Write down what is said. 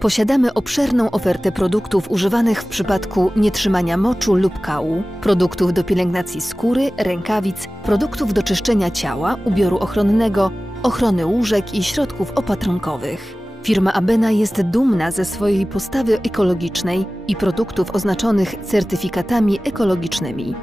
Posiadamy obszerną ofertę produktów używanych w przypadku nietrzymania moczu lub kału, produktów do pielęgnacji skóry, rękawic, produktów do czyszczenia ciała, ubioru ochronnego, ochrony łóżek i środków opatrunkowych. Firma Abena jest dumna ze swojej postawy ekologicznej i produktów oznaczonych certyfikatami ekologicznymi.